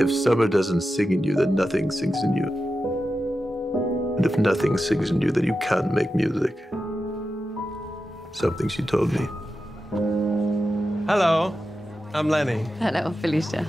If summer doesn't sing in you, then nothing sings in you. And if nothing sings in you, then you can't make music. Something she told me. Hello, I'm Lenny. Hello, Felicia.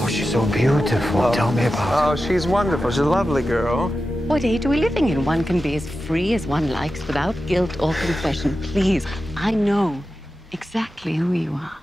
Oh, she's so beautiful. Oh. Tell me about oh, her. Oh, she's wonderful. She's a lovely girl. What age are we living in? One can be as free as one likes without guilt or confession. Please, I know exactly who you are.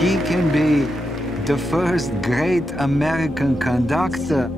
He can be the first great American conductor.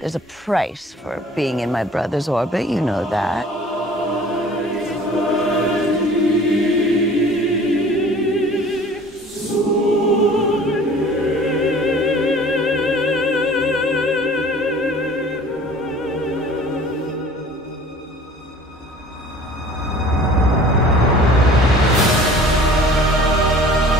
There's a price for being in my brother's orbit, you know that.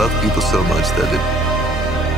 Love people so much that it,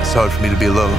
it's hard for me to be alone.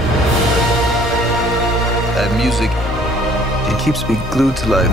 And music, it keeps me glued to life.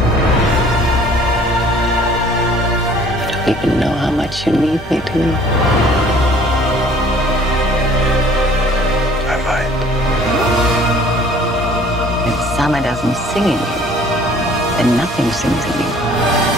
I don't even know how much you need me to. I might. If summer doesn't sing in you, then nothing sings in you.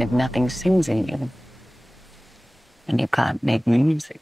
If nothing sings in you, and you can't make music.